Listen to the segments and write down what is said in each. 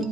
Hi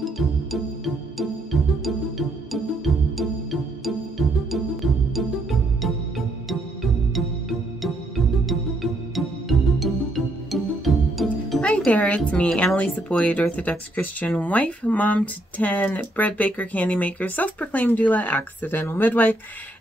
there, it's me, Annalisa Boyd, Orthodox Christian wife, mom to 10, bread baker, candy maker, self-proclaimed doula, accidental midwife,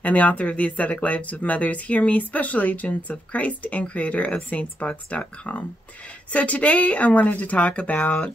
and the author of The Ascetic Lives of Mothers Hear Me, Special Agents of Christ, and creator of saintsbox.com. So today I wanted to talk about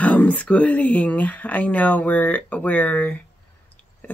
homeschooling. I know we're, we're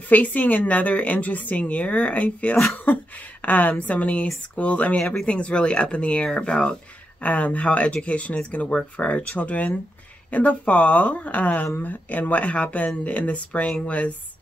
facing another interesting year, I feel. um, so many schools, I mean, everything's really up in the air about um, how education is going to work for our children in the fall. Um, and what happened in the spring was,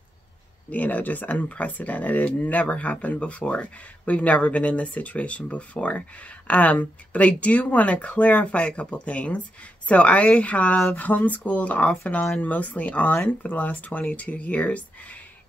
you know, just unprecedented. It never happened before. We've never been in this situation before. Um, but I do want to clarify a couple things. So I have homeschooled off and on, mostly on, for the last 22 years.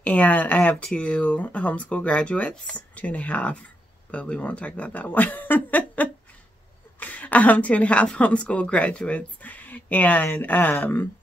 And I have two homeschool graduates, two and a half, but we won't talk about that one. um, two and a half homeschool graduates. And, um,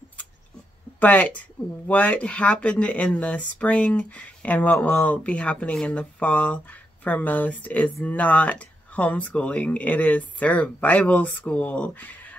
but what happened in the spring and what will be happening in the fall for most is not homeschooling. It is survival school.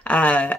Uh,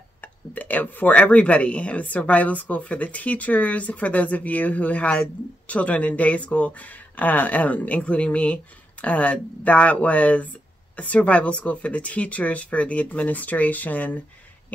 for everybody. It was survival school for the teachers, for those of you who had children in day school, uh, um, including me. Uh, that was survival school for the teachers, for the administration,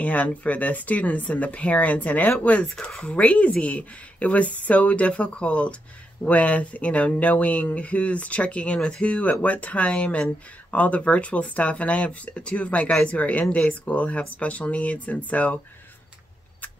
and for the students and the parents. And it was crazy. It was so difficult with, you know, knowing who's checking in with who at what time and all the virtual stuff. And I have two of my guys who are in day school have special needs. And so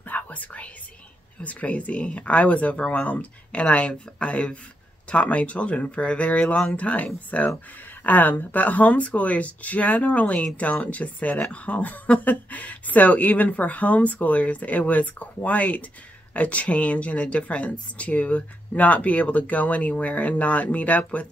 that was crazy. It was crazy. I was overwhelmed and I've, I've taught my children for a very long time. So, um, but homeschoolers generally don't just sit at home. so even for homeschoolers, it was quite a change and a difference to not be able to go anywhere and not meet up with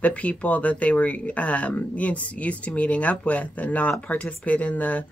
the people that they were um, used, to meeting up with and not participate in the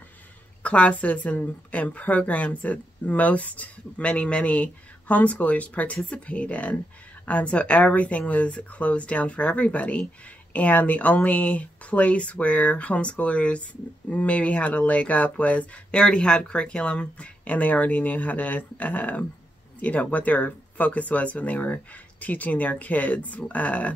classes and, and programs that most, many, many homeschoolers participate in. Um, so everything was closed down for everybody. And the only place where homeschoolers maybe had a leg up was they already had curriculum and they already knew how to, um, you know, what their focus was when they were teaching their kids, uh,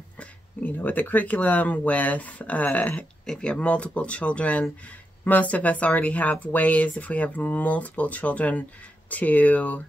you know, with the curriculum, with uh, if you have multiple children. Most of us already have ways, if we have multiple children, to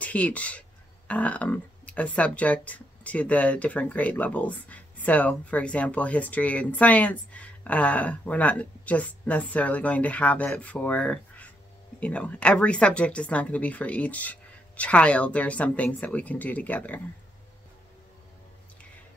teach um, a subject to the different grade levels. So, for example, history and science, uh, we're not just necessarily going to have it for, you know, every subject is not going to be for each child. There are some things that we can do together.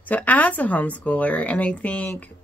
So as a homeschooler, and I think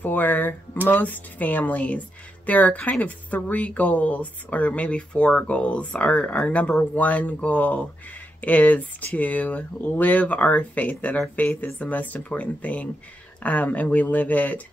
for most families, there are kind of three goals, or maybe four goals. Our, our number one goal is to live our faith, that our faith is the most important thing, um, and we live it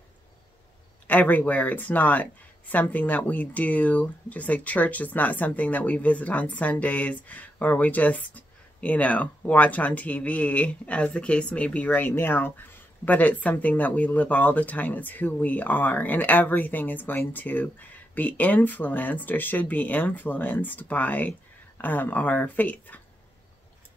everywhere. It's not something that we do, just like church is not something that we visit on Sundays or we just, you know, watch on TV, as the case may be right now. But it's something that we live all the time. It's who we are. And everything is going to be influenced or should be influenced by um, our faith.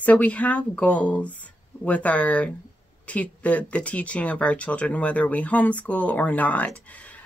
So we have goals with our te- the, the teaching of our children, whether we homeschool or not.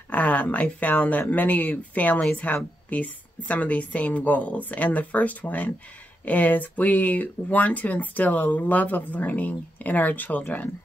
Um, I found that many families have these some of these same goals. And the first one is we want to instill a love of learning in our children.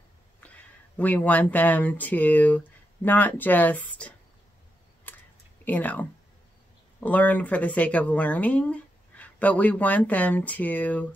We want them to not just, you know, learn for the sake of learning, but we want them to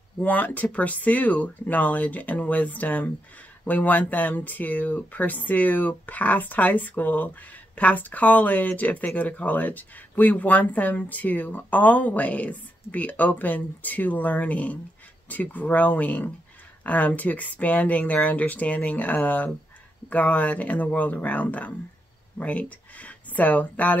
want to pursue knowledge and wisdom. We want them to pursue past high school, past college, if they go to college. We want them to always be open to learning, to growing, um, to expanding their understanding of God and the world around them, right? So that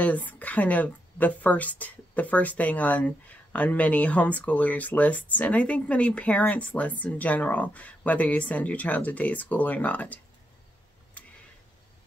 is kind of the first the first thing on on many homeschoolers lists and I think many parents lists in general, whether you send your child to day school or not.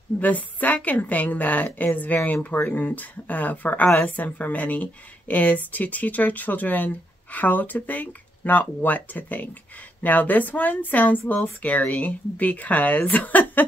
The second thing that is very important uh, for us and for many is to teach our children how to think, not what to think. Now, this one sounds a little scary because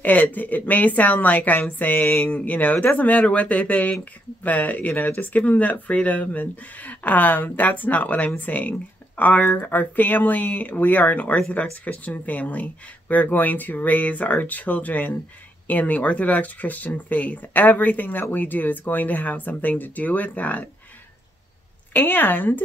it it may sound like I'm saying, you know, it doesn't matter what they think, but you know, just give them that freedom, and um, that's not what I'm saying. Our our family, we are an Orthodox Christian family. We're going to raise our children in the Orthodox Christian faith. Everything that we do is going to have something to do with that. And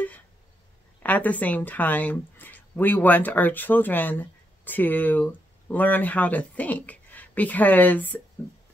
at the same time, we want our children to learn how to think because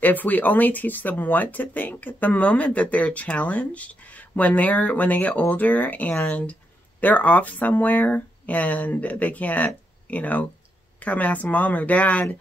if we only teach them what to think, the moment that they're challenged, when they're when they get older and they're off somewhere and they can't, you know, come ask mom or dad,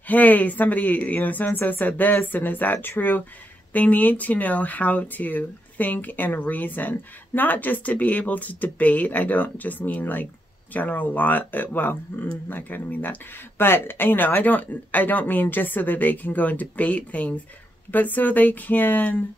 hey, somebody, you know, so and so said this, and is that true? They need to know how to think and reason, not just to be able to debate. I don't just mean like general law uh, well mm, i kind of mean that. But you know i don't i don't mean just so that they can go and debate things but so they can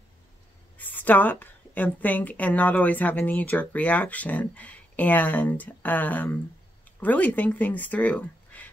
stop and think and not always have a knee-jerk reaction and um, really think things through.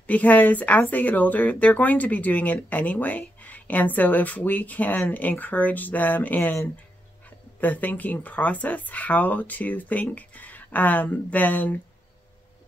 Because as they get older they're going to be doing it anyway. And so if we can encourage them in the thinking process how to think um, then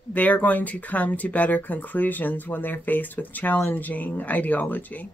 they're going to come to better conclusions when they're faced with challenging ideology.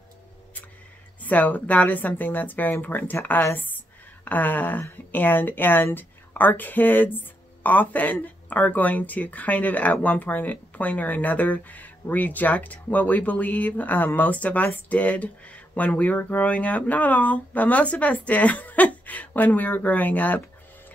So that is something that's very important to us. Uh, and, and our kids often are going to kind of at one point, point or another reject what we believe. Um, most of us did when we were growing up. Not all, but most of us did when we were growing up.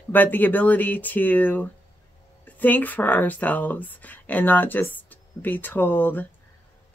But the ability to think for ourselves and not just be told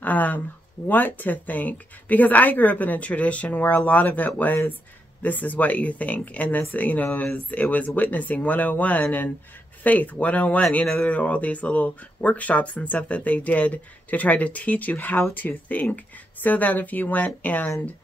um, what to think. Because I grew up in a tradition where a lot of it was, this is what you think. And this, you know, it was, it was witnessing 101 and faith 101. You know, there are all these little workshops and stuff that they did to try to teach you how to think so that if you went and,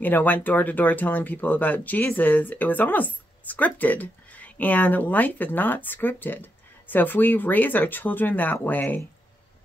you know, went door to door telling people about Jesus, it was almost scripted. And life is not scripted. So if we raise our children that way,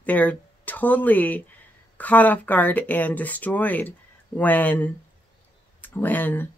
they're totally caught off guard and destroyed when when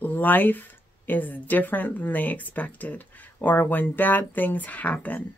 life is different than they expected or when bad things happen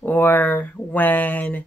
or when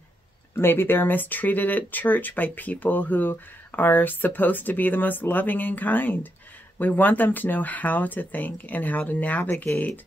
maybe they're mistreated at church by people who are supposed to be the most loving and kind. We want them to know how to think and how to navigate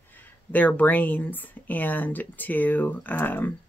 their brains and to um,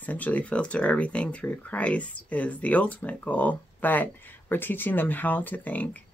essentially filter everything through Christ is the ultimate goal. But we're teaching them how to think.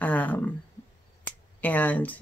Um, and,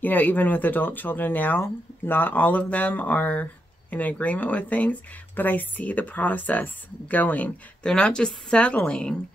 you know, even with adult children now, not all of them are in agreement with things, but I see the process going. They're not just settling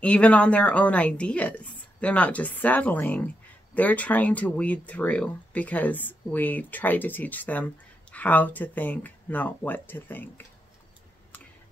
even on their own ideas. They're not just settling they're trying to weed through because we try to teach them how to think, not what to think.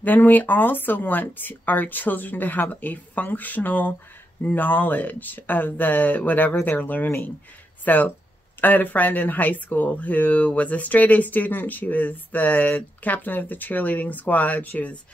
Then we also want our children to have a functional knowledge of the whatever they're learning. So I had a friend in high school who was a straight A student. She was the captain of the cheerleading squad. She was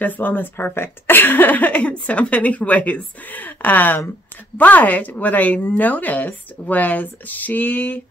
just almost perfect in so many ways. Um, but what I noticed was she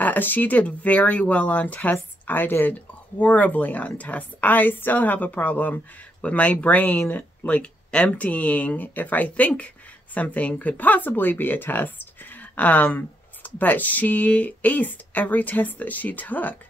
uh, she did very well on tests. I did horribly on tests. I still have a problem with my brain like emptying if I think something could possibly be a test. Um, but she aced every test that she took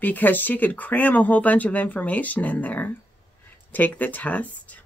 because she could cram a whole bunch of information in there take the test,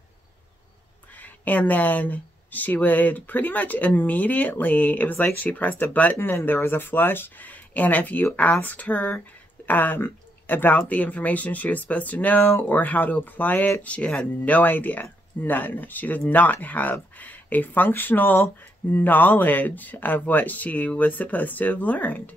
and then she would pretty much immediately, it was like she pressed a button and there was a flush. And if you asked her um, about the information she was supposed to know or how to apply it, she had no idea. None. She did not have a functional knowledge of what she was supposed to have learned.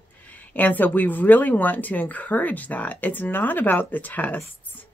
And so we really want to encourage that. It's not about the tests.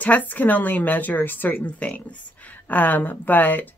Tests can only measure certain things. Um, but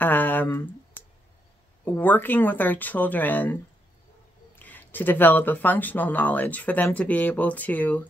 um, working with our children to develop a functional knowledge for them to be able to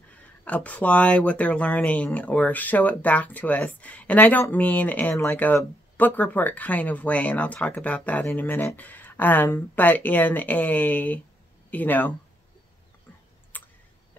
apply what they're learning or show it back to us. And I don't mean in like a book report kind of way, and I'll talk about that in a minute, um, but in a, you know,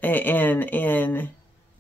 in, in,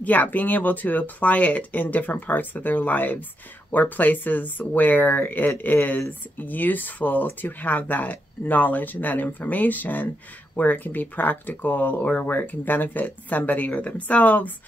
yeah, being able to apply it in different parts of their lives or places where it is useful to have that knowledge and that information where it can be practical or where it can benefit somebody or themselves.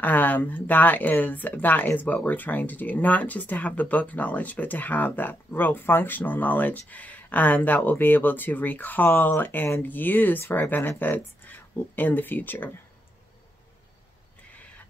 Um, that is that is what we're trying to do. Not just to have the book knowledge, but to have that real functional knowledge um, that we'll be able to recall and use for our benefits in the future.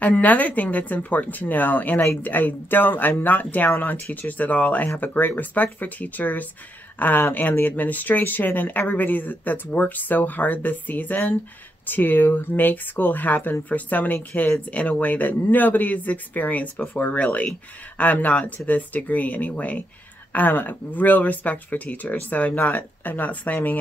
Another thing that's important to know, and I, I don't, I'm not down on teachers at all. I have a great respect for teachers um, and the administration and everybody that's worked so hard this season to make school happen for so many kids in a way that nobody's experienced before, really. Um, not to this degree anyway. Um, real respect for teachers, so I'm not I'm not slamming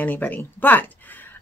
anybody. But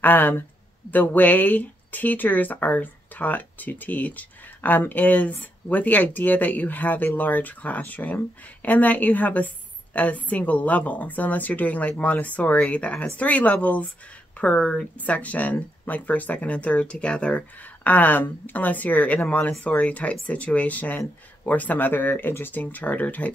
um, the way teachers are taught to teach um, is with the idea that you have a large classroom and that you have a a single level. So unless you're doing like Montessori that has three levels per section, like first, second, and third together, um, unless you're in a Montessori type situation or some other interesting charter type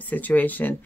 situation,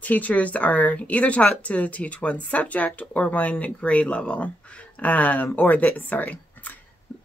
teachers are either taught to teach one subject or one grade level, um, or they, sorry,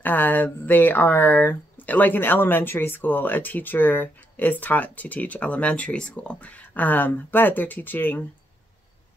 uh, they are like in elementary school, a teacher is taught to teach elementary school. Um, but they're teaching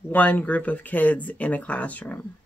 one group of kids in a classroom,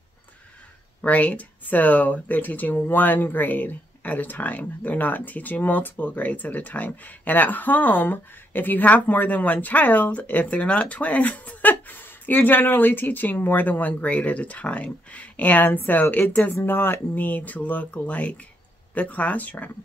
right? So they're teaching one grade at a time. They're not teaching multiple grades at a time. And at home, if you have more than one child, if they're not twins, you're generally teaching more than one grade at a time. And so it does not need to look like the classroom.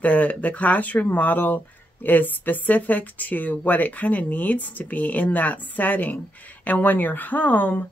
The, the classroom model is specific to what it kind of needs to be in that setting. And when you're home,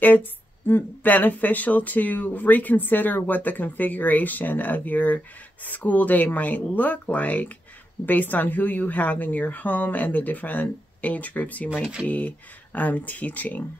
it's beneficial to reconsider what the configuration of your school day might look like based on who you have in your home and the different age groups you might be um, teaching.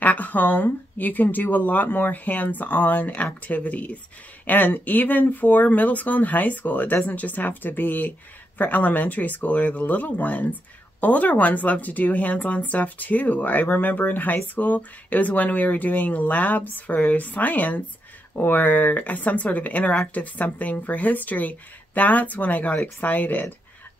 At home, you can do a lot more hands-on activities. And even for middle school and high school, it doesn't just have to be for elementary school or the little ones. Older ones love to do hands-on stuff too. I remember in high school, it was when we were doing labs for science or some sort of interactive something for history. That's when I got excited.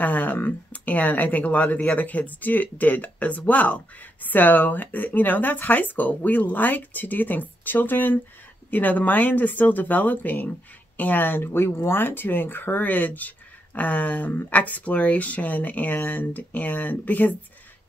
Um, and I think a lot of the other kids do, did as well. So, you know, that's high school. We like to do things. Children, you know, the mind is still developing and we want to encourage um, exploration and, and because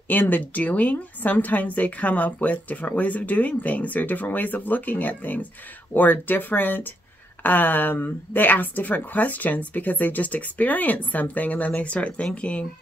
in the doing, sometimes they come up with different ways of doing things or different ways of looking at things or different um, they ask different questions because they just experience something and then they start thinking,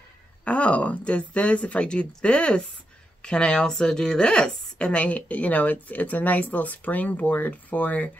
oh, does this, if I do this, can I also do this? And they, you know, it's, it's a nice little springboard for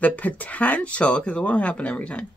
the potential, because it won't happen every time,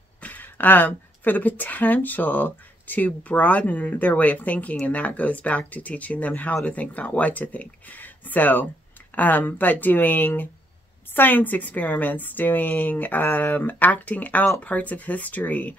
um, for the potential to broaden their way of thinking. And that goes back to teaching them how to think, not what to think. So, um, but doing science experiments, doing um, acting out parts of history.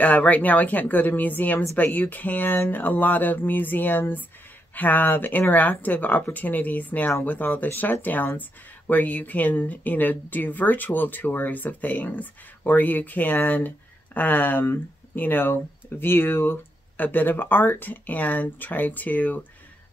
Uh, right now, I can't go to museums, but you can. A lot of museums have interactive opportunities now with all the shutdowns where you can, you know, do virtual tours of things, or you can, um, you know, view a bit of art and try to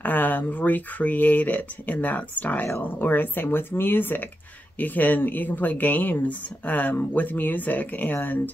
um, recreate it in that style. Or same with music. You can you can play games um, with music and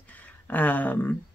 um,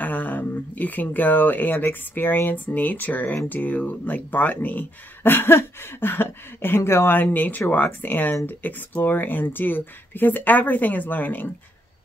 um, you can go and experience nature and do like botany and go on nature walks and explore and do because everything is learning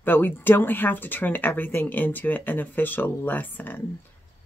but we don't have to turn everything into an official lesson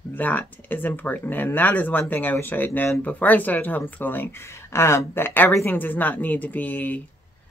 that is important and that is one thing i wish i had known before i started homeschooling um, that everything does not need to be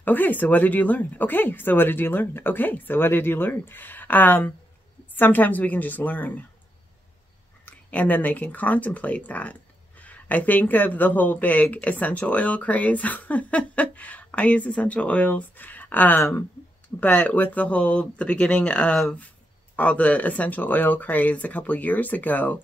okay so what did you learn okay so what did you learn okay so what did you learn um, sometimes we can just learn. And then they can contemplate that. I think of the whole big essential oil craze. I use essential oils. Um, but with the whole, the beginning of all the essential oil craze a couple years ago,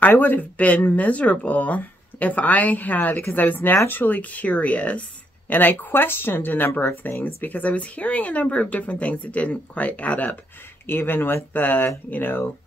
I would have been miserable if I had, because I was naturally curious and I questioned a number of things because I was hearing a number of different things that didn't quite add up even with the, you know,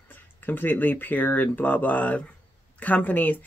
completely pure and blah, blah companies.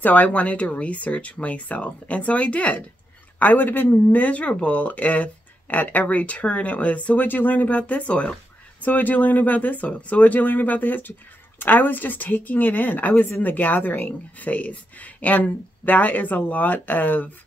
So I wanted to research myself. And so I did. I would have been miserable if at every turn it was, so what'd you learn about this oil? So what'd you learn about this oil? So what'd you learn about the history? I was just taking it in. I was in the gathering phase. And that is a lot of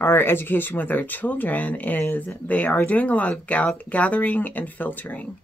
our education with our children is they are doing a lot of gathering and filtering.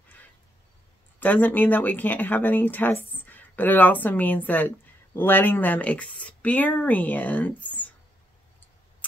Doesn't mean that we can't have any tests, but it also means that letting them experience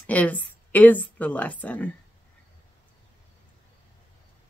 is is the lesson.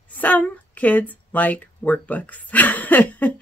Some kids like workbooks.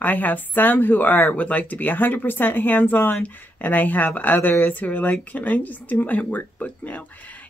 I have some who are would like to be 100% hands-on and I have others who are like, "Can I just do my workbook now?"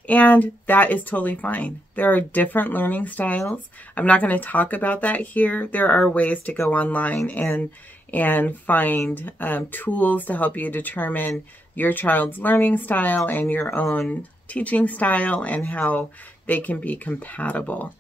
And that is totally fine. There are different learning styles. I'm not going to talk about that here. There are ways to go online and and find um, tools to help you determine your child's learning style and your own teaching style and how they can be compatible.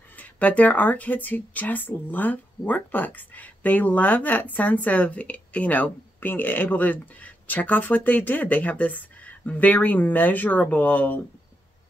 But there are kids who just love workbooks. They love that sense of, you know, being able to check off what they did. They have this very measurable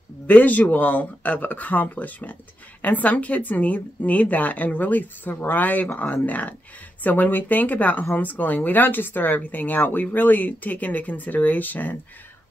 visual of accomplishment. And some kids need need that and really thrive on that. So when we think about homeschooling, we don't just throw everything out. We really take into consideration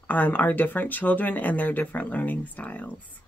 um, our different children and their different learning styles.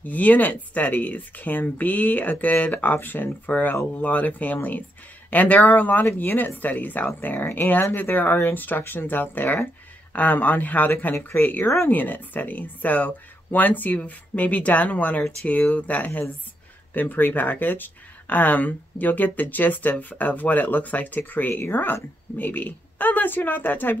Unit studies can be a good option for a lot of families. And there are a lot of unit studies out there, and there are instructions out there um, on how to kind of create your own unit study. So once you've maybe done one or two that has been prepackaged, um, you'll get the gist of, of what it looks like to create your own, maybe. Unless you're not that type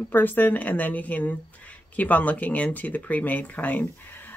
of person, and then you can keep on looking into the pre-made kind.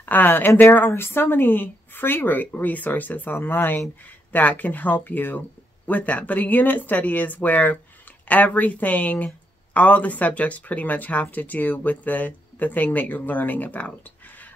Uh, and there are so many free re resources online that can help you with that. But a unit study is where everything all the subjects pretty much have to do with the, the thing that you're learning about.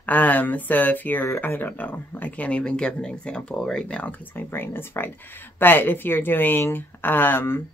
Um, so if you're, I don't know, I can't even give an example right now because my brain is fried. But if you're doing um,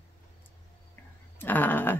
uh,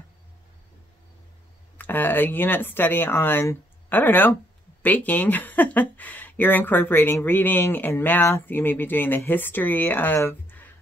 a unit study on, I don't know, baking, you're incorporating reading and math. You may be doing the history of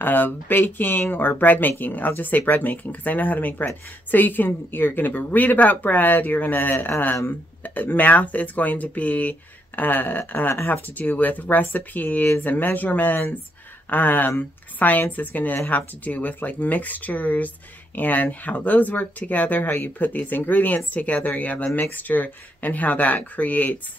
of baking or bread making. I'll just say bread making because I know how to make bread. So you can, you're going to read about bread. You're going to, um, math is going to be, uh, uh, have to do with recipes and measurements. Um, science is going to have to do with like mixtures and how those work together, how you put these ingredients together. You have a mixture and how that creates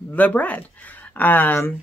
the bread. Um,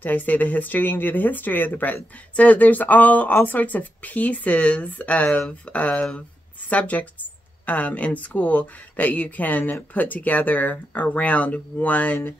did I say the history? You can do the history of the bread. So there's all all sorts of pieces of of subjects um, in school that you can put together around one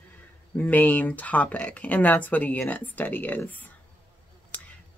main topic, and that's what a unit study is.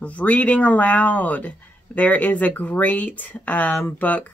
Reading aloud. There is a great um, book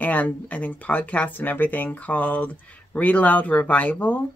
and I think podcast and everything called Read Aloud Revival,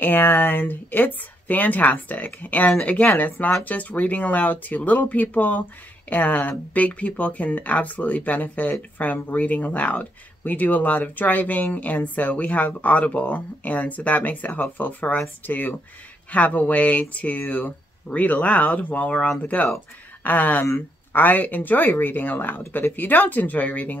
and it's fantastic. And again, it's not just reading aloud to little people. Uh, big people can absolutely benefit from reading aloud. We do a lot of driving, and so we have Audible, and so that makes it helpful for us to have a way to read aloud while we're on the go. Um, I enjoy reading aloud, but if you don't enjoy reading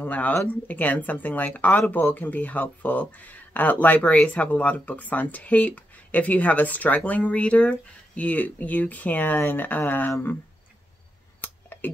aloud, again, something like Audible can be helpful. Uh, libraries have a lot of books on tape. If you have a struggling reader, you you can um,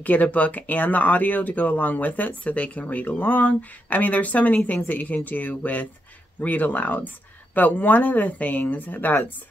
get a book and the audio to go along with it so they can read along. I mean, there's so many things that you can do with read alouds. But one of the things that's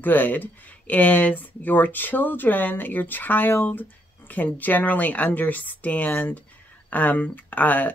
good is your children, your child can generally understand um, uh,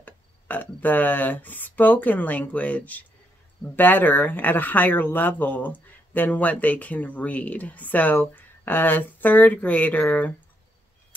uh, the spoken language better at a higher level than what they can read. So a third grader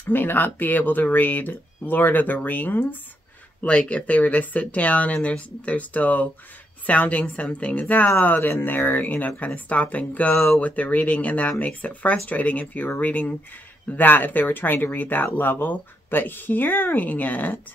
may not be able to read Lord of the Rings. Like if they were to sit down and there's they're still sounding some things out and they're, you know, kind of stop and go with the reading and that makes it frustrating if you were reading that if they were trying to read that level. But hearing it,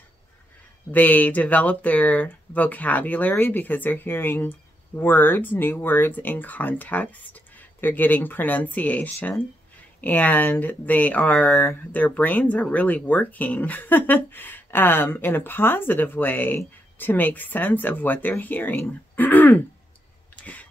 they develop their vocabulary because they're hearing words, new words in context. They're getting pronunciation and they are, their brains are really working um, in a positive way to make sense of what they're hearing.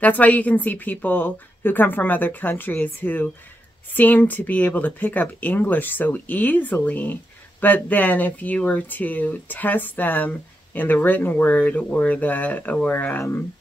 That's why you can see people who come from other countries who seem to be able to pick up English so easily. But then if you were to test them in the written word or the, or, um,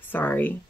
sorry,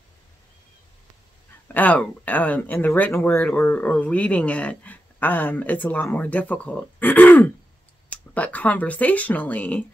oh, um, in the written word or, or reading it, um, it's a lot more difficult. but conversationally,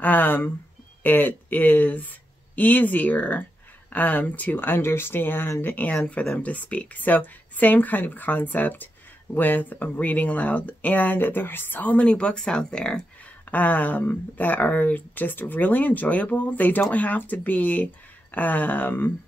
um, it is easier um, to understand and for them to speak. So same kind of concept with reading aloud. And there are so many books out there um, that are just really enjoyable. They don't have to be, um,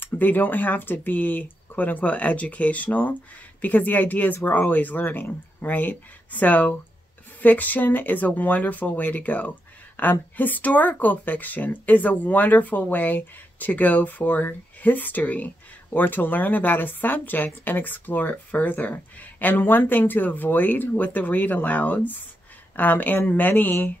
they don't have to be quote unquote educational because the idea is we're always learning, right? So fiction is a wonderful way to go. Um, historical fiction is a wonderful way to go for history or to learn about a subject and explore it further. And one thing to avoid with the read alouds um, and many,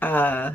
uh,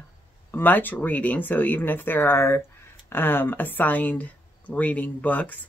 much reading, so even if there are um, assigned reading books,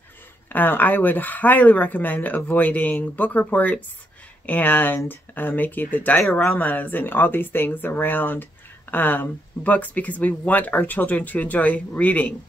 uh, I would highly recommend avoiding book reports and uh, making the dioramas and all these things around um, books because we want our children to enjoy reading.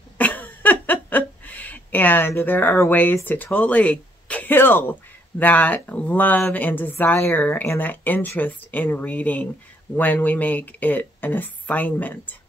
and there are ways to totally kill that love and desire and that interest in reading when we make it an assignment.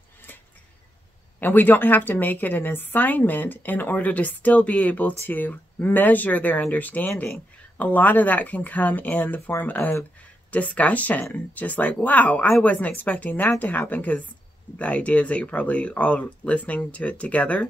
And we don't have to make it an assignment in order to still be able to measure their understanding. A lot of that can come in the form of discussion. Just like, wow, I wasn't expecting that to happen because the idea is that you're probably all listening to it together.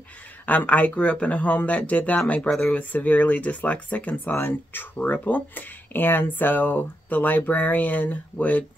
Um, I grew up in a home that did that. My brother was severely dyslexic and saw in triple. And so the librarian would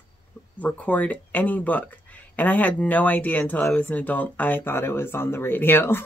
record any book. And I had no idea until I was an adult. I thought it was on the radio.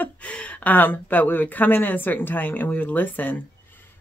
um, but we would come in at a certain time and we would listen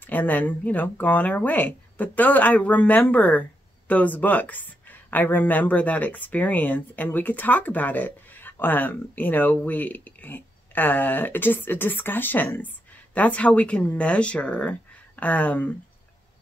and then, you know, go on our way. But though I remember those books, I remember that experience and we could talk about it. Um, you know, we, uh, just discussions. That's how we can measure, um,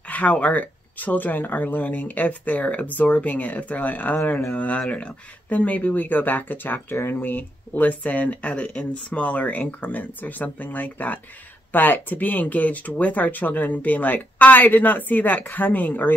how our children are learning if they're absorbing it if they're like i don't know i don't know then maybe we go back a chapter and we listen at it in smaller increments or something like that but to be engaged with our children and being like, I did not see that coming, or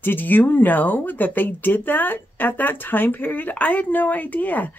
did you know that they did that at that time period? I had no idea.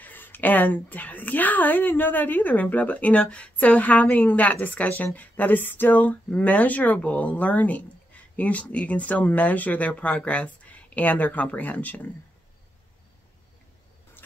And yeah, I didn't know that either. And blah, blah, you know, so having that discussion that is still measurable learning. You you can still measure their progress and their comprehension.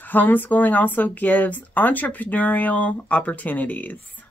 Homeschooling also gives entrepreneurial opportunities.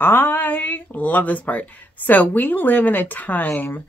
I love this part. So we live in a time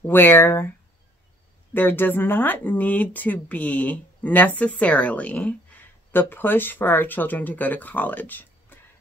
where there does not need to be necessarily the push for our children to go to college.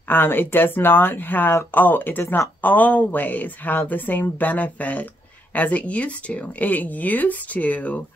Um, it does not have, oh, it does not always have the same benefit as it used to. It used to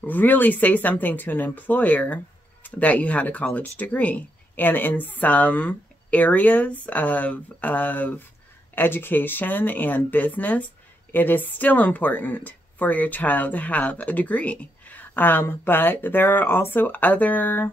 really say something to an employer that you had a college degree. And in some areas of, of education and business, it is still important for your child to have a degree. Um, but there are also other,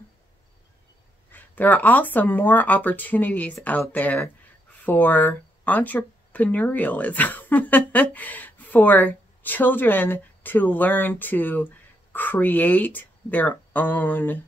there are also more opportunities out there for entrepreneurialism, for children to learn to create their own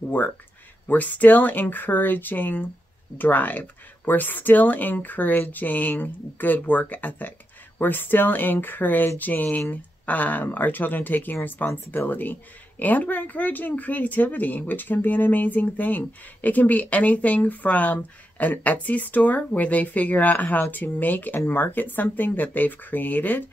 work. We're still encouraging drive. We're still encouraging good work ethic. We're still encouraging um, our children taking responsibility. And we're encouraging creativity, which can be an amazing thing. It can be anything from an Etsy store where they figure out how to make and market something that they've created.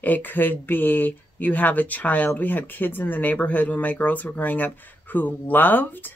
It could be you have a child. We had kids in the neighborhood when my girls were growing up who loved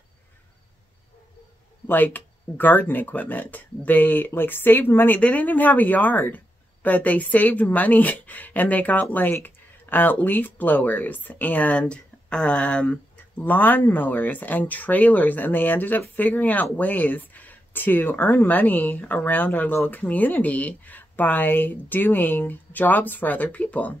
like garden equipment. They like saved money. They didn't even have a yard, but they saved money and they got like uh, leaf blowers and um, lawn mowers and trailers, and they ended up figuring out ways to earn money around our little community by doing jobs for other people.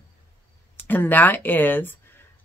And that is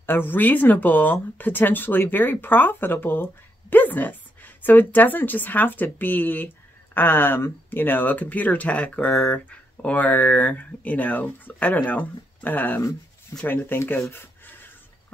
a reasonable, potentially very profitable business. So it doesn't just have to be, um, you know, a computer tech or, or, you know, I don't know, um, I'm trying to think of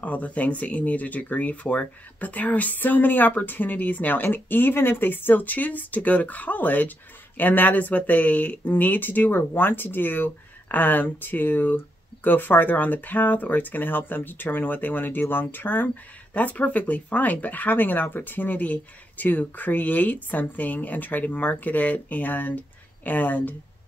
all the things that you need a degree for. But there are so many opportunities now. And even if they still choose to go to college, and that is what they need to do or want to do um, to go farther on the path, or it's going to help them determine what they want to do long term, that's perfectly fine. But having an opportunity to create something and try to market it and and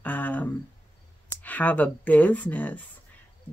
um, have a business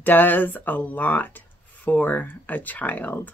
does a lot for a child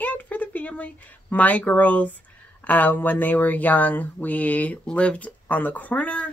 and for the family. My girls, um, when they were young, we lived on the corner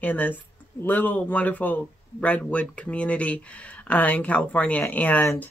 in this little wonderful redwood community uh, in California. And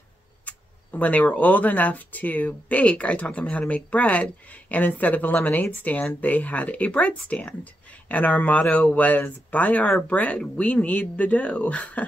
when they were old enough to bake, I taught them how to make bread. And instead of a lemonade stand, they had a bread stand. And our motto was, buy our bread, we need the dough.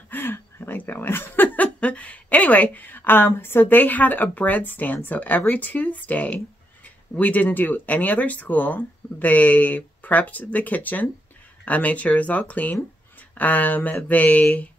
I like that one. anyway, um, so they had a bread stand. So every Tuesday, we didn't do any other school. They prepped the kitchen. I made sure it was all clean. Um, they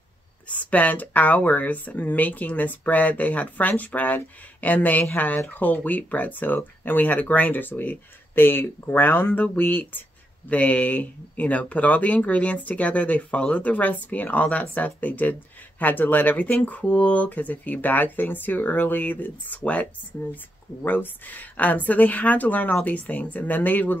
spent hours making this bread. They had French bread and they had whole wheat bread. So, and we had a grinder. So we, they ground the wheat they, you know, put all the ingredients together. They followed the recipe and all that stuff. They did, had to let everything cool because if you bag things too early, it sweats and it's gross. Um, so they had to learn all these things. And then they would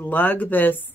lug this,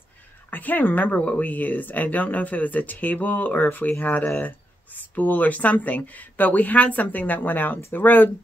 I can't even remember what we used. I don't know if it was a table or if we had a spool or something, but we had something that went out into the road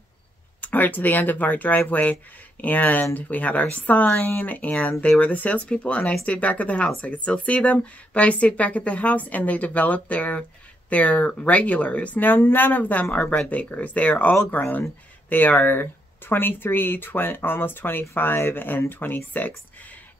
or to the end of our driveway and we had our sign and they were the salespeople and I stayed back at the house. I could still see them, but I stayed back at the house and they developed their their regulars. Now none of them are bread bakers. They are all grown. They are 23, 20, almost 25 and 26.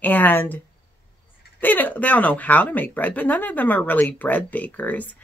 And they they all know how to make bread, but none of them are really bread bakers.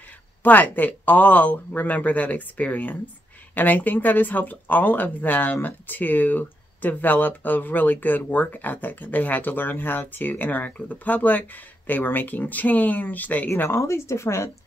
But they all remember that experience. And I think that has helped all of them to develop a really good work ethic. They had to learn how to interact with the public. They were making change. They, you know, all these different,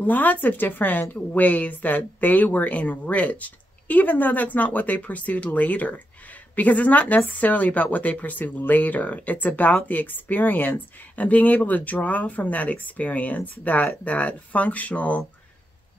lots of different ways that they were enriched, even though that's not what they pursued later. Because it's not necessarily about what they pursue later. It's about the experience and being able to draw from that experience, that, that functional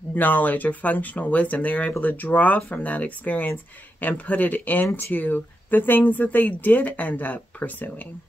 knowledge or functional wisdom. They were able to draw from that experience and put it into the things that they did end up pursuing.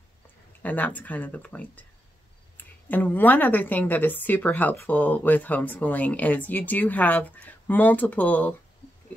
And that's kind of the point. And one other thing that is super helpful with homeschooling is you do have multiple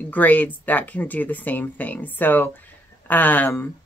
grades that can do the same thing. So, um,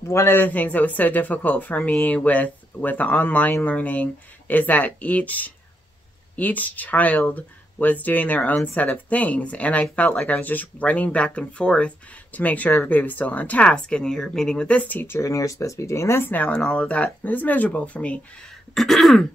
one of the things that was so difficult for me with with online learning is that each each child was doing their own set of things. And I felt like I was just running back and forth to make sure everybody was still on task. And you're meeting with this teacher and you're supposed to be doing this now and all of that. Was miserable for me.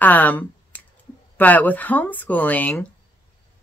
um, but with homeschooling,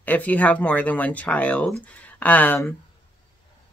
if you have more than one child, um,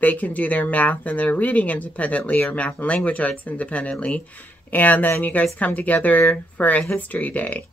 they can do their math and their reading independently or math and language arts independently. And then you guys come together for a history day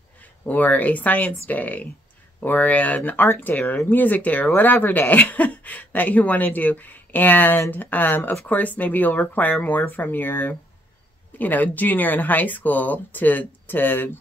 or a science day or an art day or a music day or whatever day that you want to do. And um, of course, maybe you'll require more from your, you know, junior in high school to to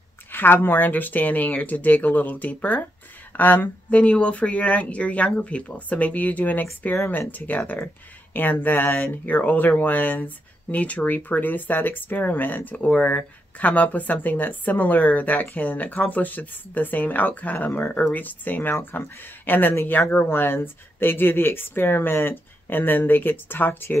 have more understanding or to dig a little deeper um, than you will for your your younger people. So maybe you do an experiment together, and then your older ones need to reproduce that experiment or come up with something that's similar that can accomplish the same outcome or, or reach the same outcome. And then the younger ones, they do the experiment and then they get to talk to you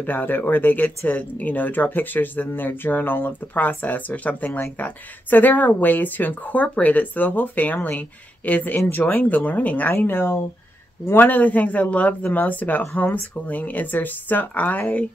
about it or they get to you know draw pictures in their journal of the process or something like that so there are ways to incorporate it so the whole family is enjoying the learning i know one of the things i love the most about homeschooling is there's so i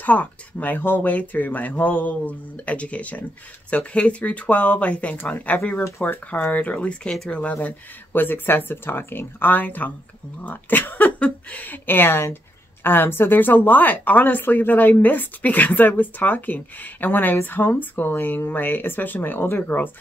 talked my whole way through my whole education. So K through 12, I think on every report card, or at least K through 11, was excessive talking. I talk a lot. and um, so there's a lot, honestly, that I missed because I was talking. And when I was homeschooling, my especially my older girls,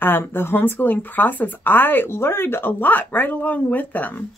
um, the homeschooling process, I learned a lot right along with them.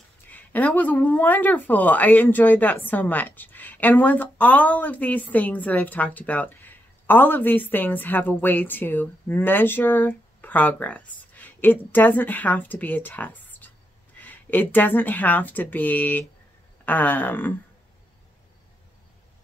And that was wonderful. I enjoyed that so much. And with all of these things that I've talked about, all of these things have a way to measure progress. It doesn't have to be a test. It doesn't have to be, um,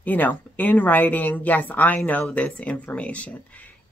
you know, in writing, yes, I know this information.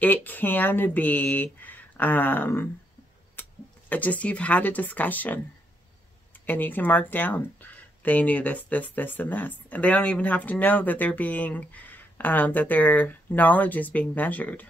It can be um, just you've had a discussion and you can mark down they knew this, this, this, and this. And they don't even have to know that they're being, um, that their knowledge is being measured.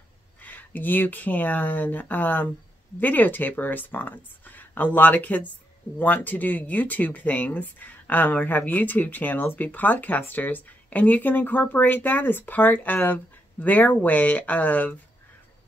You can um, videotape a response. A lot of kids want to do YouTube things um, or have YouTube channels, be podcasters, and you can incorporate that as part of their way of,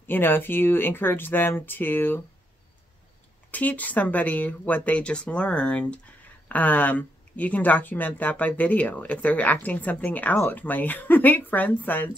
you know, if you encourage them to teach somebody what they just learned, um, you can document that by video if they're acting something out. My my friend's son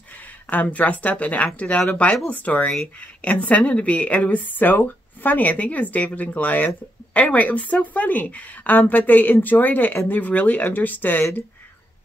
um, dressed up and acted out a Bible story and sent it to me, and it was so funny. I think it was David and Goliath. Anyway, it was so funny. Um, but they enjoyed it and they really understood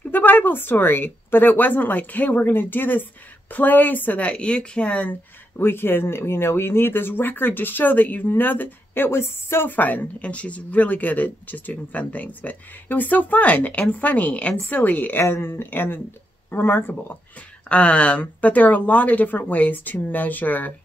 the Bible story, but it wasn't like, hey, we're going to do this play so that you can, we can, you know, we need this record to show that you know that it was so fun. And she's really good at just doing fun things, but it was so fun and funny and silly and, and remarkable. Um, but there are a lot of different ways to measure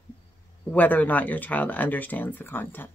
whether or not your child understands the content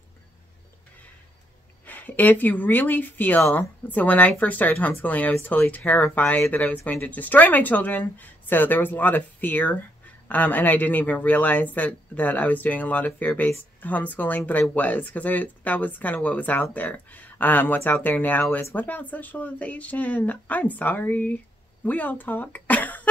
if you really feel so when I first started homeschooling, I was totally terrified that I was going to destroy my children. So there was a lot of fear. Um, and I didn't even realize that, that I was doing a lot of fear-based homeschooling, but I was because I that was kind of what was out there. Um, what's out there now is what about socialization? I'm sorry, we all talk.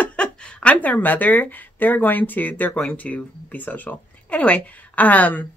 I'm their mother. They're going to they're going to be social anyway. Um,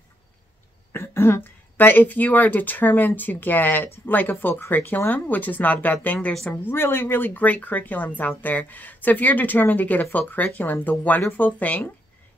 But if you are determined to get like a full curriculum, which is not a bad thing, there's some really, really great curriculums out there. So if you're determined to get a full curriculum, the wonderful thing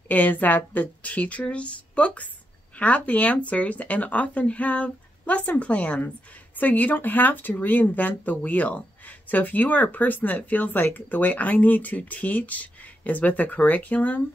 is that the teachers' books have the answers and often have lesson plans. So you don't have to reinvent the wheel. So if you are a person that feels like the way I need to teach is with a curriculum,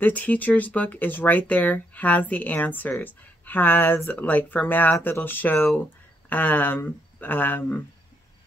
the teacher's book is right there, has the answers has like for math, it'll show, um, um,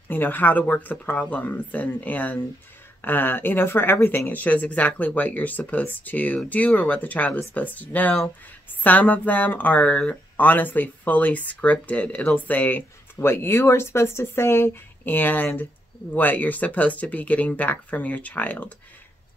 you know, how to work the problems and, and, uh, you know, for everything. It shows exactly what you're supposed to do or what the child is supposed to know. Some of them are honestly fully scripted. It'll say what you are supposed to say and what you're supposed to be getting back from your child.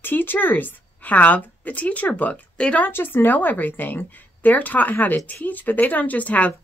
Teachers have the teacher book. They don't just know everything they're taught how to teach, but they don't just have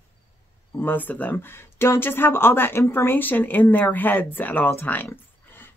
most of them, don't just have all that information in their heads at all times.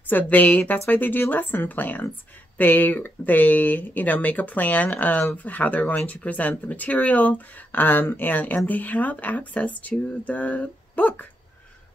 So they, that's why they do lesson plans. They, they, you know, make a plan of how they're going to present the material, um, and, and they have access to the book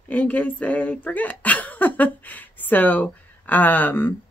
in case they forget. so, um,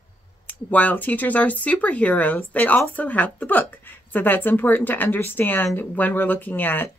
while teachers are superheroes, they also have the book. So that's important to understand when we're looking at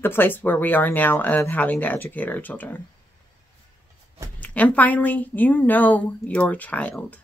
the place where we are now of having to educate our children. And finally, you know your child.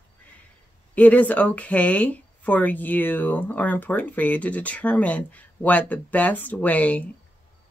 It is okay for you or important for you to determine what the best way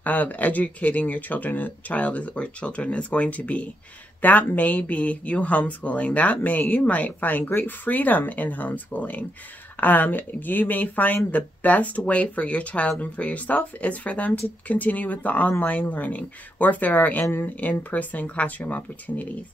of educating your children child is, or children is going to be. That may be you homeschooling. That may you might find great freedom in homeschooling. Um, you may find the best way for your child and for yourself is for them to continue with the online learning or if there are in in-person classroom opportunities.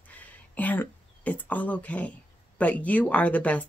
And it's all okay. But you are the best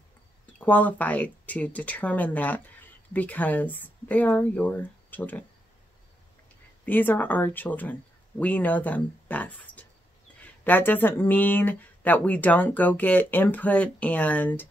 qualified to determine that because they are your children. These are our children. We know them best. That doesn't mean that we don't go get input and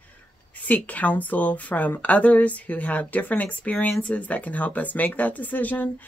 seek counsel from others who have different experiences that can help us make that decision.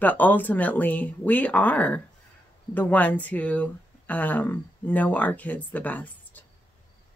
But ultimately, we are the ones who um, know our kids the best.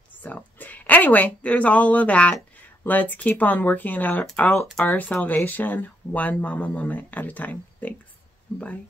So, anyway, there's all of that. Let's keep on working out our, our salvation one mama moment at a time. Thanks. Bye.